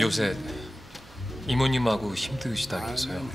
요새 이모님하고 힘드시다면서요.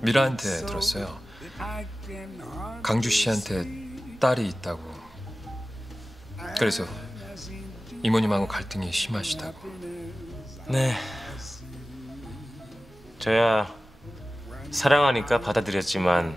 미라한테 들었어요. 강주 씨한테 딸이 있다고. 그래서 이모님하고 갈등이 심하시다고. 네. 저야 사랑하니까 받아들였지만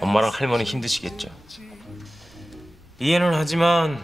엄마랑 할머니 힘드시겠죠. 이해는 하지만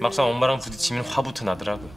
막상 엄마랑 부딪히면 화부터 나더라고요.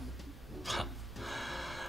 하,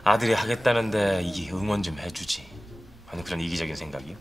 아들이 하겠다는데 이게 응원 좀 해주지. 하는 그런 이기적인 생각이요.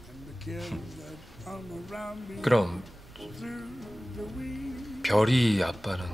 그럼 별이 아빠는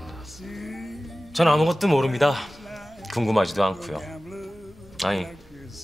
전 아무것도 모릅니다. 궁금하지도 않고요. 아니,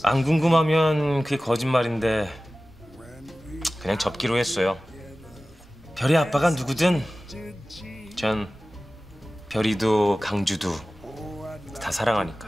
안 궁금하면 그게 거짓말인데 그냥 접기로 했어요. 별이 아빠가 누구든 전 별이도 강주도 다 사랑하니까.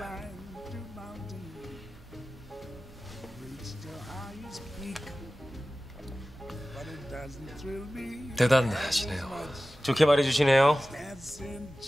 대단하시네요. 좋게 말해주시네요.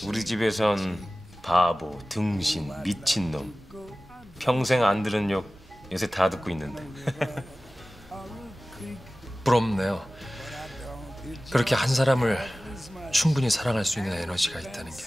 우리 집에선 바보, 등신, 미친놈 평생 안 들은 욕 요새 다 듣고 있는데 부럽네요. 그렇게 한 사람을 충분히 사랑할 수 있는 에너지가 있다는 게.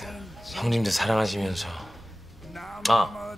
형님도 사랑하시면서 아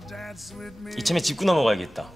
이참에 짚고 넘어가야겠다.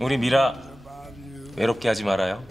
우리 미라 외롭게 하지 말아요.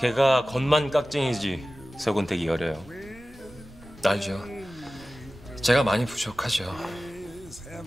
걔가 겉만 깍쟁이지 속은 되기 어려요. 알죠. 제가 많이 부족하죠.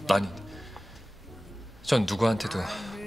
아니, 전 누구한테도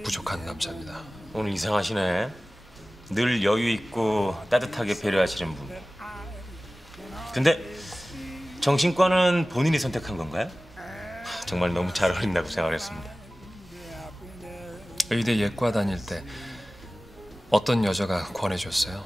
부족한 남자입니다. 오늘 이상하시네. 늘 여유 있고 따뜻하게 배려하시는 분. 근데 정신과는 본인이 선택한 건가요? 정말 너무 잘 어울린다고 생각했습니다. 의대 예과 다닐 때 어떤 여자가 권해줬어요.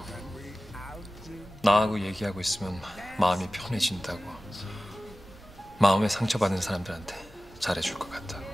나하고 얘기하고 있으면 마음이 편해진다고. 마음에 상처받은 사람들한테 잘해줄 것 같다고.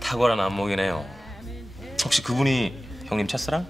탁월한 안목이네요. 혹시 그분이 형님 첫사랑?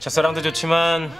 첫사랑도 좋지만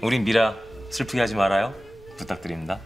우리 미라 슬프게 하지 말아요. 부탁드립니다.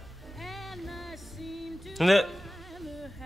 근데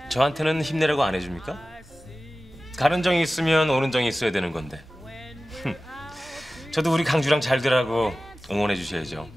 저한테는 힘내라고 안 해줍니까? 가는 정이 있으면 오는 정이 있어야 되는 건데. 저도 우리 강주랑 잘 되라고 응원해 주셔야죠.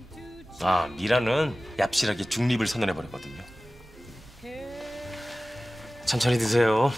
아 미라는 얍실하게 중립을 선언해 버렸거든요. 천천히 드세요.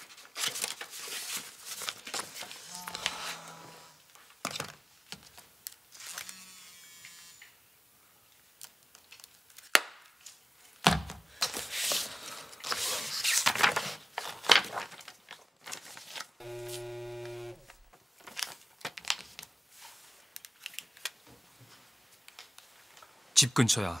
집 근처야.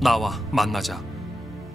나와 만나자.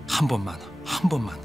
한 번만, 한 번만.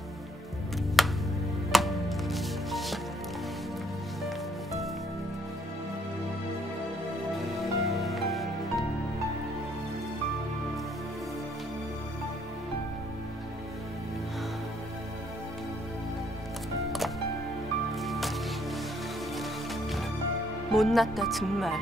못났다 정말.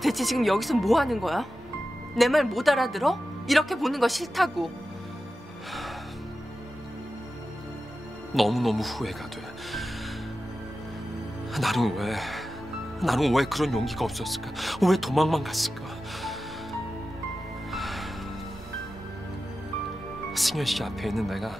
대체 지금 여기서 뭐 하는 거야? 내 말 못 알아들어? 이렇게 보는 거 싫다고. 너무너무 후회가 돼. 나는 왜, 나는 왜 그런 용기가 없었을까? 왜 도망만 갔을까? 승현 씨 앞에 있는 내가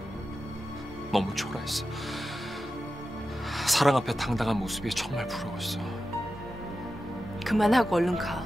너무 초라했어. 사랑 앞에 당당한 모습이 정말 부러웠어. 그만하고 얼른 가.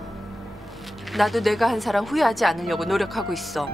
나도 내가 한 사람 후회하지 않으려고 노력하고 있어.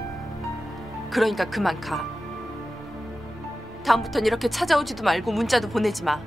그러니까 그만 가. 다음부턴 이렇게 찾아오지도 말고 문자도 보내지 마.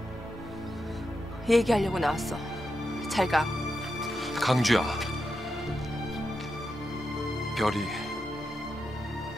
얘기하려고 나왔어. 잘 가. 강주야. 별이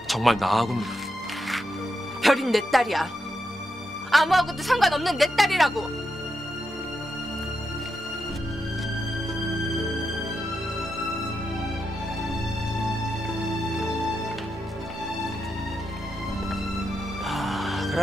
정말 나하고는 별인 내 딸이야. 아무하고도 상관없는 내 딸이라고.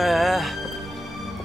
그래.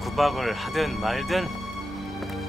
구박을 하든 말든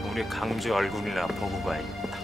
우리 강주 얼굴이나 보고 가야겠다.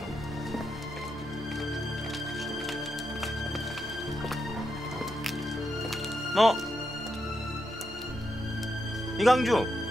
너 이강주